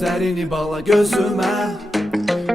Gözlerini bağla gözüme.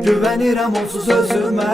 Güvenirəm onsuz özümə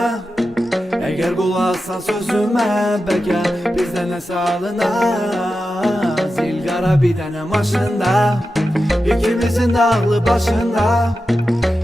Əgər qulaqsan sözümə Bəlkə bizdən nəsə alınır Zil qara bir dənə maşında İkimizin də ağlı başında.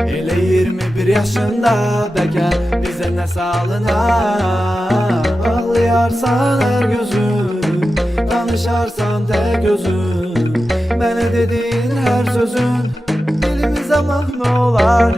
Elə 21 yaşında Bəlkə bizdən nəsə alınır Ağlayarsan hər gözün Danışarsan tek gözün. Mənə dediyin hər sözün Mahnı olar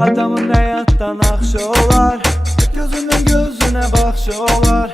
Adamın həyatdan axşı olar? Gözünün gözünə baxşı olar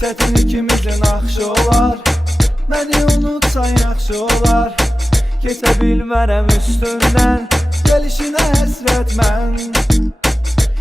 Çətin ikimizin axşı olar? Məni unutsan yaxşı olar Keçə bilmərəm üstündən Gəlişinə həsrət mən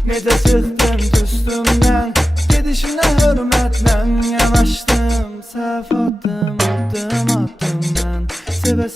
Necə çıxdım üstümdən Gedişinə hörmətlə yanaşdım Səhv addım, addım, addım mən Sevə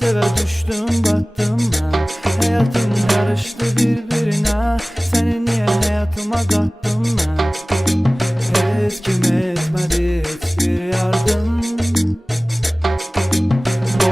batdım mən Həyatım qarışdı bir-birinə Səni niyə həyatıma qatdım mən Heç kim etmədi heç bir yardım.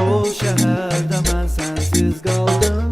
O şəhərdə mən sənsiz qaldım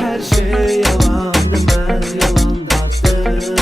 Her şey yalandı ben yalandadım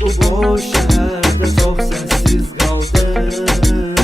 Bu boş şehirde çok sessiz kaldım.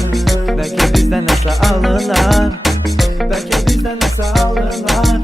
Belki bizden nəsə alınar Belki bizden nəsə alınar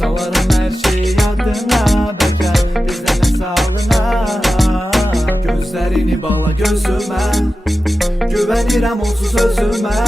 Salarım her şey yadına Belki bizden nəsə alınar Gözlerini bağla gözüme. Güvenirəm onsuz özümə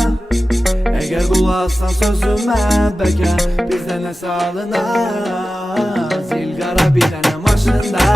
Əgər qulaqsan sözümə Bəlkə bizdən nəsə alınır Zil qara bir dənə maşında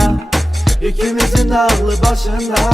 İkimizin də ağlı başında.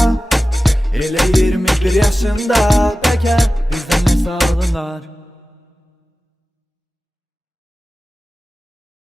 Elə 21 yaşında. Bəlkə bizdən nəsə alınır